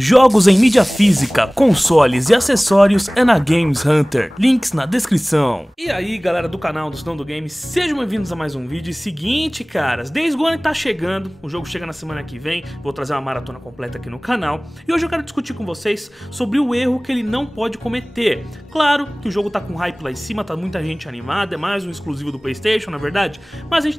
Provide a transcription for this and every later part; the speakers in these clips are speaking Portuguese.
Jogos em mídia física, consoles e acessórios é na Games Hunter. Links na descrição. E aí, galera do canal do Sinão do Game, sejam bem-vindos a mais um vídeo. E seguinte, caras, Days Gone tá chegando, o jogo chega na semana que vem, vou trazer uma maratona completa aqui no canal. E hoje eu quero discutir com vocês sobre o erro que ele não pode cometer. Claro que o jogo tá com hype lá em cima, tá muita gente animada, é mais um exclusivo do Playstation, na verdade. Mas a gente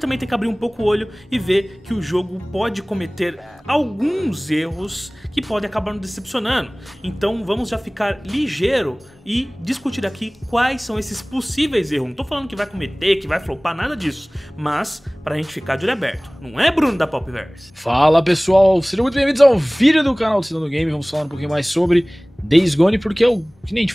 também tem que abrir um pouco o olho e ver que o jogo pode cometer alguns erros que podem acabar nos decepcionando. Então vamos já ficar ligeiro e discutir aqui quais são esses possíveis erros. Não tô falando que vai cometer, que vai flopar, nada disso. Mas pra gente ficar de olho aberto. Não é, Bruno da Popverse? Fala pessoal, sejam muito bem-vindos ao vídeo do canal do Cidadão Game. Vamos falar um pouquinho mais sobre Days Gone, porque, é o, que nem a gente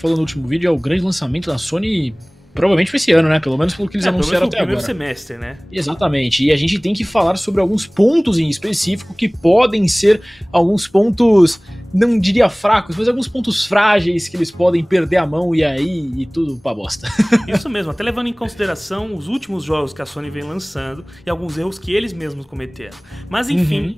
falou no último vídeo, é o grande lançamento da Sony Provavelmente foi esse ano, né? Pelo menos pelo que eles é, anunciaram até agora. semestre, né? Exatamente. E a gente tem que falar sobre alguns pontos em específico que podem ser alguns pontos não diria fracos, mas alguns pontos frágeis que eles podem perder a mão e aí e tudo pra bosta. Isso mesmo, até levando em consideração os últimos jogos que a Sony vem lançando e alguns erros que eles mesmos cometeram. Mas enfim, uhum.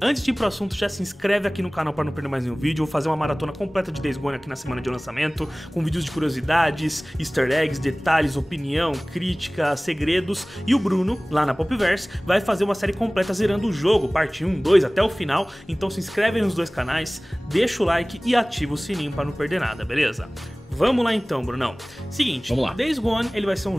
antes de ir pro assunto, já se inscreve aqui no canal para não perder mais nenhum vídeo. Vou fazer uma maratona completa de Days Gone aqui na semana de lançamento, com vídeos de curiosidades, easter eggs, detalhes, opinião, crítica, segredos. E o Bruno, lá na Popverse, vai fazer uma série completa zerando o jogo, parte 1, 2 até o final. Então se inscreve nos dois canais, deixa o like e ativa o sininho para não perder nada, beleza? Vamos lá então, Brunão. Seguinte, Vamos lá. Days Gone ele vai ser um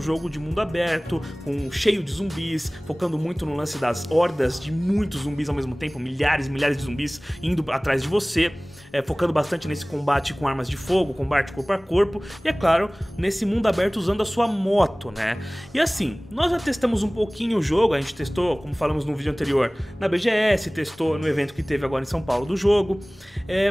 jogo de mundo aberto, com cheio de zumbis, focando muito no lance das hordas de muitos zumbis ao mesmo tempo, milhares e milhares de zumbis indo atrás de você é, focando bastante nesse combate com armas de fogo, combate corpo a corpo, e é claro, nesse mundo aberto usando a sua moto, né? E assim, nós já testamos um pouquinho o jogo, a gente testou, como falamos no vídeo anterior, na BGS, testou no evento que teve agora em São Paulo do jogo, é,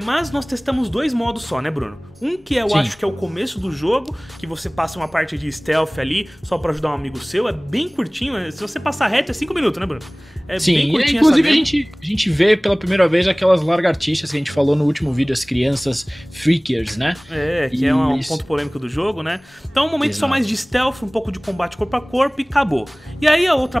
mas nós testamos dois modos só, né, Bruno? Um que eu Sim. acho que é o começo do jogo, que você passa uma parte de stealth ali, só para ajudar um amigo seu, é bem curtinho, né? se você passar reto é 5 minutos, né, Bruno? É Sim, bem curtinho inclusive a gente, a gente vê pela primeira vez aquelas largartixas que a gente falou no último vídeo, as crianças freakers, né? É, que e... é um, ponto polêmico do jogo, né? Então um momento Exato. só mais de stealth, um pouco de combate corpo a corpo e acabou. E aí a outra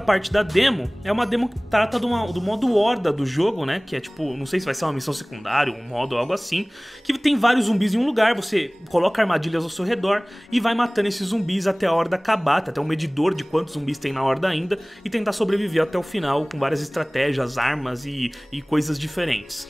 parte da demo é uma demo que trata do, do modo horda do jogo, né? Que é tipo, não sei se vai ser uma missão secundária, um modo algo assim, que tem vários zumbis em um lugar, você coloca armadilhas ao seu redor e vai matando esses zumbis até a horda acabar, até um medidor de quantos zumbis tem na horda ainda e tentar sobreviver até o final com várias estratégias, armas e, e coisas diferentes.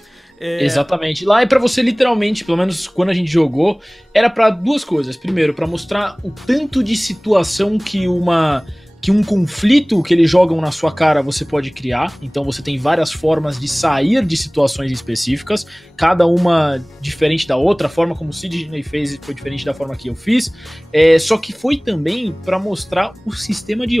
É... Exatamente. Lá é para você literalmente, pelo menos quando a gente jogou, era para duas coisas. Primeiro, para mostrar o tanto de situação que uma que um conflito que eles jogam na sua cara você pode criar. Então você tem várias formas de sair de situações específicas, cada uma diferente da outra. A forma como o Sidney fez foi diferente da forma que eu fiz. É, só que foi também para mostrar o sistema de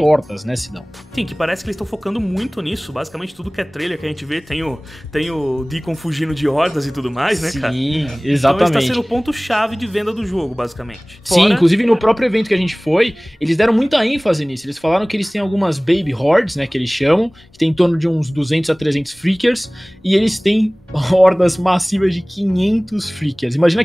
hortas, né, Sidão? Sim, que parece que eles estão focando muito nisso. Basicamente tudo que é trailer que a gente vê tem o, tem o Deacon fugindo de hordas e tudo mais, né, cara? Sim, exatamente. Então está sendo o ponto-chave de venda do jogo, basicamente. Fora... Sim, inclusive no próprio evento que a gente foi, eles deram muita ênfase nisso. Eles falaram falaram que eles têm algumas baby hordes, né, que eles chamam, que tem em torno de uns 200 a 300 freakers, e eles têm hordas massivas de 500 freakers. Imagina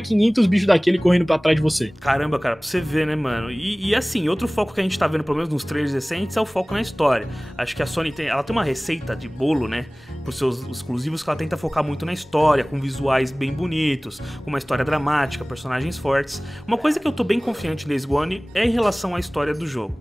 500 bichos daquele correndo pra trás de você. Caramba, cara, pra você ver, né, mano? E, e, assim, outro foco que a gente tá vendo, pelo menos nos trailers recentes, é o foco na história. Acho que a Sony tem, ela tem uma receita de bolo, né, pros seus exclusivos, que ela tenta focar muito na história, com visuais bem bonitos, com uma história dramática, personagens fortes. Uma coisa que eu tô bem confiante Days Gone é em relação à história do jogo.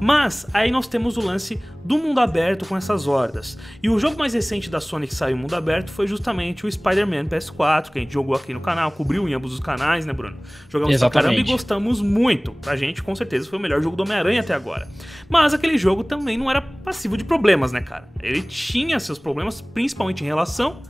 Mas aí nós temos o lance do mundo aberto com essas hordas. E o jogo mais recente da Sony que saiu mundo aberto foi justamente o Spider-Man PS4, que a gente jogou aqui no canal, cobriu em ambos os canais, né, Bruno? Jogamos Exatamente. pra caramba e gostamos muito. Pra gente, com certeza, foi o melhor jogo do Homem-Aranha até agora. Mas aquele jogo também não era passivo de problemas, né, cara? Ele tinha seus problemas, principalmente em relação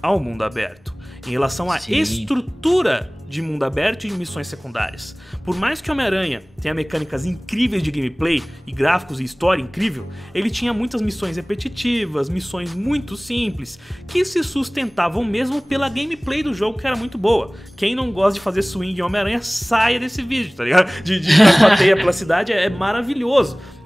ao mundo aberto em relação à Sim. estrutura de mundo aberto e de missões secundárias. Por mais que Homem-Aranha tenha mecânicas incríveis de gameplay e gráficos e história incrível, ele tinha muitas missões repetitivas, missões muito simples, que se sustentavam mesmo pela gameplay do jogo que era muito boa. Quem não gosta de fazer swing em Homem-Aranha, saia desse vídeo, tá ligado? De, de dar teia pela cidade é, é maravilhoso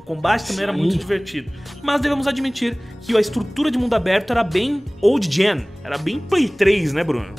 combate também Sim. era muito divertido. Mas devemos admitir que a estrutura de mundo aberto era bem old gen, era bem Play 3, né, Bruno?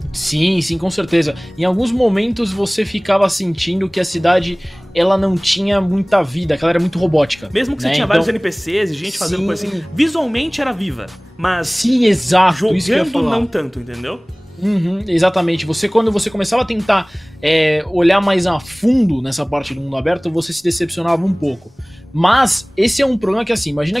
Sim, sim, com certeza. Em alguns momentos você ficava sentindo que a cidade ela não tinha muita vida, que ela era muito robótica. Mesmo que né? você tinha então, vários NPCs e gente fazendo sim. coisa assim, visualmente era viva, mas sim, exato, jogando não tanto, entendeu? Uhum, exatamente. Você, quando você começava a tentar é, olhar mais a fundo nessa parte do mundo aberto, você se decepcionava um pouco. Mas esse é um problema que, assim, imagina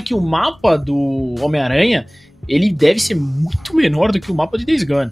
que o mapa do Homem-Aranha ele deve ser muito menor do que o mapa de Days Gone.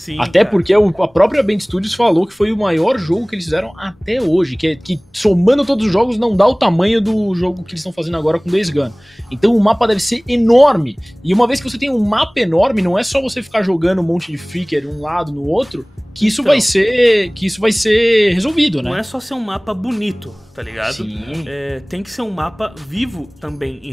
Sim, até cara. porque a própria Band Studios falou que foi o maior jogo que eles fizeram até hoje, que, que somando todos os jogos não dá o tamanho do jogo que eles estão fazendo agora com Days Gone. Então o mapa deve ser enorme. E uma vez que você tem um mapa enorme, não é só você ficar jogando um monte de freaker um lado no outro, que isso então, vai ser que isso vai ser resolvido, né? Não é só ser um mapa bonito, tá ligado? Sim. É, tem que ser um mapa vivo também em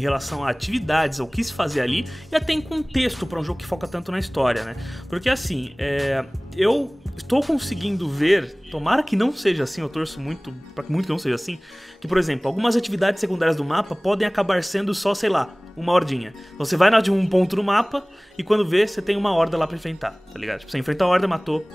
relação a atividades, ao que se fazer ali e até em contexto para um jogo que foca tanto na história, né? Porque assim, é, eu estou conseguindo ver, tomara que não seja assim, eu torço muito para muito que não seja assim, que por exemplo, algumas atividades secundárias do mapa podem acabar sendo só, sei lá, uma hordinha. Então você vai de um ponto no mapa e quando vê, você tem uma horda lá para enfrentar, tá ligado? Tipo, você enfrenta a horda, matou,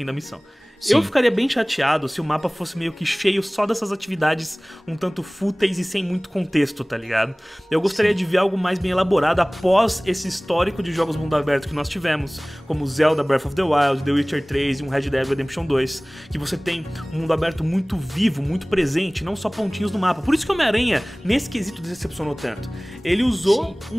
fim da missão. Sim. Eu ficaria bem chateado se o mapa fosse meio que cheio só dessas atividades um tanto fúteis e sem muito contexto, tá ligado? Eu gostaria Sim. de ver algo mais bem elaborado após esse histórico de jogos mundo aberto que nós tivemos, como Zelda Breath of the Wild, The Witcher 3 e um Red Dead Redemption 2, que você tem um mundo aberto muito vivo, muito presente, não só pontinhos no mapa. Por isso que Homem-Aranha, nesse quesito, decepcionou tanto. Ele usou Sim.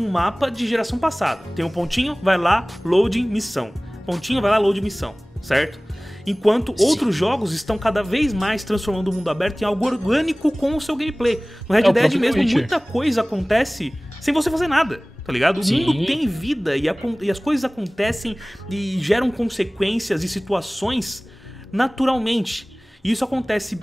um mapa de geração passada. Tem um pontinho, vai lá, loading, missão. Pontinho, vai lá, load missão, certo? enquanto Sim. outros jogos estão cada vez mais transformando o mundo aberto em algo orgânico com o seu gameplay. No Red é Dead mesmo, Witcher. muita coisa acontece sem você fazer nada, tá ligado? O Sim. mundo tem vida e, a, e as coisas acontecem e geram consequências e situações naturalmente. E isso acontece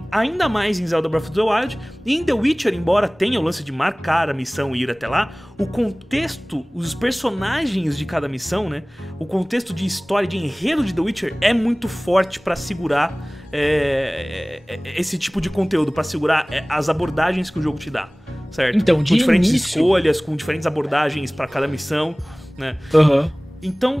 ainda mais em Zelda Breath of the Wild. E em The Witcher, embora tenha o lance de marcar a missão e ir até lá, o contexto, os personagens de cada missão, né? O contexto de história, de enredo de The Witcher é muito forte para segurar é, é, é, esse tipo de conteúdo, para segurar é, as abordagens que o jogo te dá, certo? Então, de com diferentes início... escolhas, com diferentes abordagens para cada missão, né? Uhum. Então,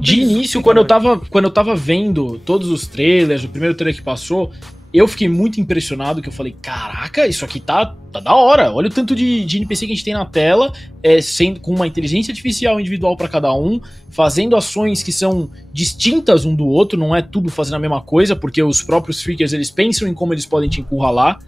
de início, quando eu, tava, quando eu tava vendo todos os trailers, o primeiro trailer que passou, eu fiquei muito impressionado que eu falei, caraca, isso aqui tá, tá da hora. Olha o tanto de, de NPC que a gente tem na tela, é, sendo com uma inteligência artificial individual para cada um, fazendo ações que são distintas um do outro, não é tudo fazendo a mesma coisa, porque os próprios freakers eles pensam em como eles podem te encurralar.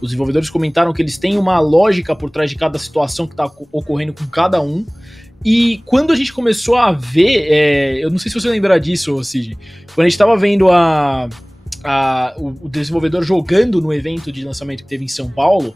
Os desenvolvedores comentaram que eles têm uma lógica por trás de cada situação que está ocorrendo com cada um. E quando a gente começou a ver, é, eu não sei se você lembra disso, Cid, quando a gente estava vendo a a, o, o, desenvolvedor jogando no evento de lançamento que teve em São Paulo,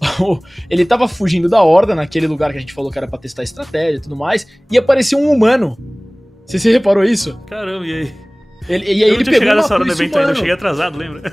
ele tava fugindo da horda naquele lugar que a gente falou que era pra testar estratégia e tudo mais, e apareceu um humano. Você se reparou isso? Caramba, e aí? Ele, e aí eu ele tinha chegado nessa hora do evento ainda, eu cheguei atrasado, lembra?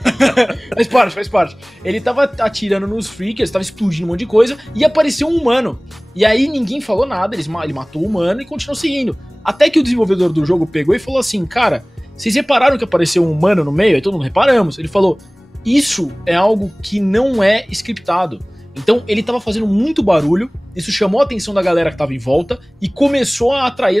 faz parte, faz parte. Ele tava atirando nos freakers, tava explodindo um monte de coisa, e apareceu um humano. E aí ninguém falou nada, ele matou o humano e continuou seguindo. Até que o desenvolvedor do jogo pegou e falou assim, cara, vocês repararam que apareceu um humano no meio? Aí todo mundo reparamos. Ele falou: Isso é algo que não é scriptado. Então ele estava fazendo muito barulho, isso chamou a atenção da galera que estava em volta e começou a atrair a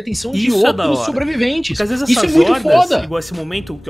atenção de isso é outros é sobreviventes. Porque às vezes isso é muito hordas, foda. Igual esse momento,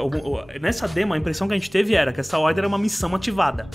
nessa demo, a impressão que a gente teve era que essa ordem era uma missão ativada.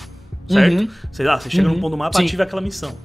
Certo? Uhum. Sei lá, você chega uhum. num ponto do mapa, Sim. ativa aquela missão.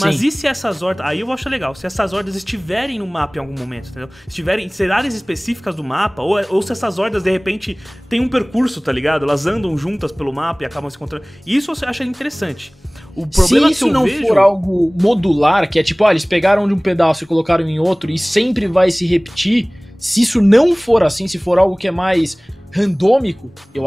Mas Sim. e se essas hordas. Aí eu achar legal. Se essas hordas estiverem no mapa em algum momento, entendeu? Estiverem em áreas específicas do mapa, ou, ou se essas hordas de repente têm um percurso, tá ligado? Elas andam juntas pelo mapa e acabam se encontrando. Isso eu acho interessante. O problema se isso não vejo... for algo modular, que é tipo, ah, eles pegaram de um pedaço e colocaram em outro e sempre vai se repetir, se isso não for assim, se for algo que é mais randômico, eu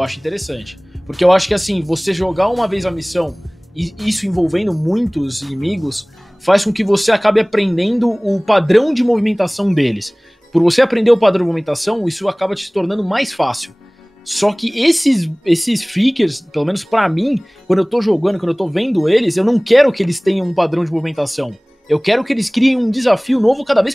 acho interessante. Porque eu acho que assim, você jogar uma vez a missão e isso envolvendo muitos inimigos, faz com que você acabe aprendendo o padrão de movimentação deles. Por você aprender o padrão de movimentação, isso acaba te tornando mais fácil. Só que esses esses freakers, pelo menos para mim, quando eu tô jogando, quando eu tô vendo eles, eu não quero que eles tenham um padrão de movimentação. Eu quero que eles criem um desafio novo cada vez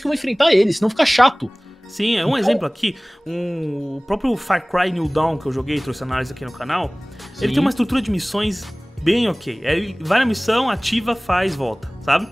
que eu vou enfrentar eles, senão fica chato. Sim, é um então... exemplo aqui. Um, o próprio Far Cry New Dawn que eu joguei, trouxe análise aqui no canal, Sim. ele tem uma estrutura de missões bem ok. É, vai na missão, ativa, faz, volta, sabe?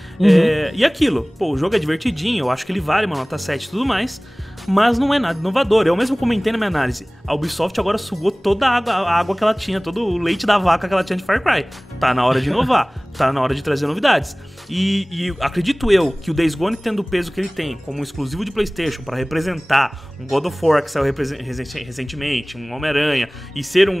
Uhum. É, e aquilo, pô, o jogo é divertidinho, eu acho que ele vale uma nota 7 e tudo mais, mas não é nada inovador. Eu mesmo comentei na minha análise, a Ubisoft agora sugou toda a água, a água que ela tinha, todo o leite da vaca que ela tinha de Far Cry. Tá na hora de inovar, tá na hora de trazer novidades. E, e, acredito eu que o Days Gone tendo o peso que ele tem como um exclusivo de PlayStation para representar um God of War que saiu recentemente, um Homem-Aranha e ser um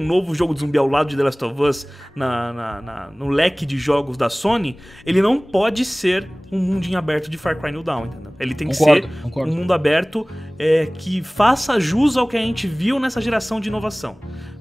novo jogo de zumbi ao lado de The Last of Us na, na, na, no leque de jogos da Sony, ele não pode ser um mundinho aberto de Far Cry New Dawn, entendeu? Ele tem concordo, que ser concordo. um mundo aberto é, que faça jus ao que a gente viu nessa geração de inovação.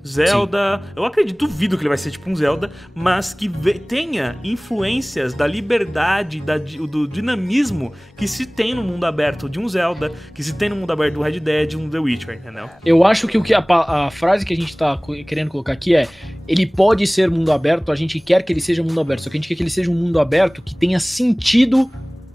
Zelda. Sim. Eu acredito, duvido que ele vai ser tipo um Zelda, mas que tenha influências da liberdade, da, do dinamismo que se tem no mundo aberto de um Zelda, que se tem no mundo aberto do Red Dead, um The Witcher, entendeu? Eu acho que, o que a, a frase que a gente tá querendo colocar aqui é: ele pode ser mundo aberto, a gente quer que ele seja mundo aberto, só que a gente quer que ele seja um mundo aberto que tenha sentido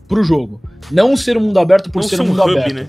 pro jogo. Não ser um mundo aberto por Não ser um mundo hub, aberto. Né?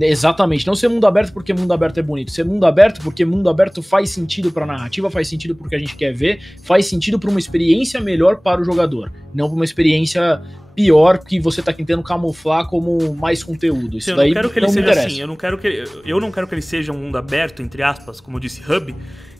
Exatamente, não ser mundo aberto porque mundo aberto é bonito, ser mundo aberto porque mundo aberto faz sentido para a narrativa, faz sentido porque a gente quer ver, faz sentido para uma experiência melhor para o jogador, não para uma experiência pior que você tá tentando camuflar como mais conteúdo. Isso eu daí não quero que ele seja assim, eu não quero que eu não quero que ele seja um mundo aberto entre aspas, como eu disse, hub,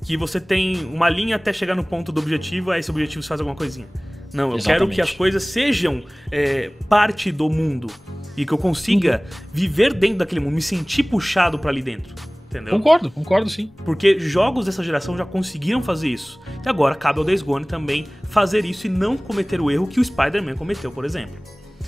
que você tem uma linha até chegar no ponto do objetivo, aí esse objetivo faz alguma coisinha. Não, eu Exatamente. quero que as coisas sejam é, parte do mundo e que eu consiga uhum. viver dentro daquele mundo, me sentir puxado para ali dentro. Entendeu? Concordo, concordo sim. Porque jogos dessa geração já conseguiram fazer isso. E agora cabe ao Days Gone também fazer isso e não cometer o erro que o Spider-Man cometeu, por exemplo.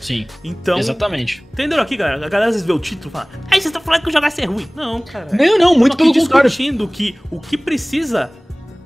Sim. Então. Exatamente. Entenderam aqui, galera? A galera às vezes vê o título e fala: Aí vocês estão falando que o jogo vai ser ruim. Não, cara. Não, não, muito pelo contrário. discutindo que o que precisa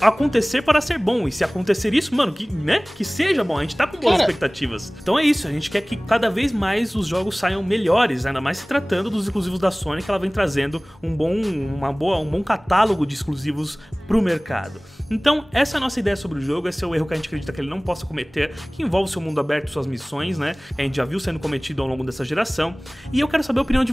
acontecer para ser bom. E se acontecer isso, mano, que, né, que seja bom. A gente tá com boas Cara, expectativas. Então é isso, a gente quer que cada vez mais os jogos saiam melhores, ainda mais se tratando dos exclusivos da Sony, que ela vem trazendo um bom, uma boa, um bom catálogo de exclusivos pro mercado. Então, essa é a nossa ideia sobre o jogo, esse é o erro que a gente acredita que ele não possa cometer, que envolve seu mundo aberto, suas missões, né? A gente já viu sendo cometido ao longo dessa geração. E eu quero saber a opinião de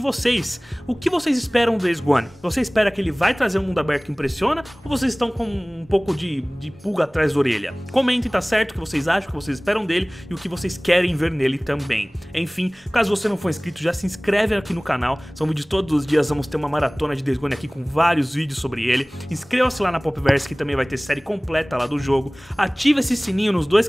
vocês. O que vocês esperam do Days Gone? Você espera que ele vai trazer um mundo aberto que impressiona? Ou vocês estão com um pouco de, de pulga atrás da orelha? Comentem, tá certo, o que vocês acham, o que vocês esperam dele e o que vocês querem ver nele também. Enfim, caso você não for inscrito, já se inscreve aqui no canal. São vídeos todos os dias, vamos ter uma maratona de Days aqui com vários vídeos sobre ele. Inscreva-se lá na Popverse que também vai ter série completa lá do jogo. Ative esse sininho nos dois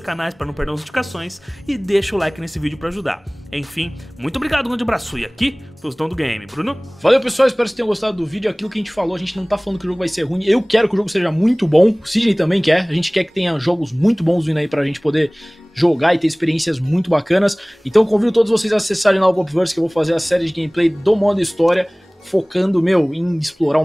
canais para não perder as notificações e deixa o like nesse vídeo para ajudar. Enfim, muito obrigado, um grande abraço. E aqui, os donos do game. Bruno? Valeu, pessoal. Espero que vocês tenham gostado do vídeo. Aquilo que a gente falou, a gente não tá falando que o jogo vai ser ruim. Eu quero que o jogo seja muito bom. O Sidney também quer. A gente quer que tenha jogos muito bons vindo aí pra gente poder jogar e ter experiências muito bacanas. Então convido todos vocês a acessarem lá o Popverse que eu vou fazer a série de gameplay do modo história focando, meu, em explorar o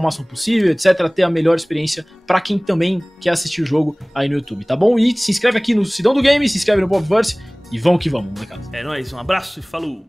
máximo possível, etc, ter a melhor experiência para quem também quer assistir o jogo aí no YouTube, tá bom? E se inscreve aqui no Sidão do Game, se inscreve no Popverse e vamos que vamos, molecada. É nóis, um abraço e falou!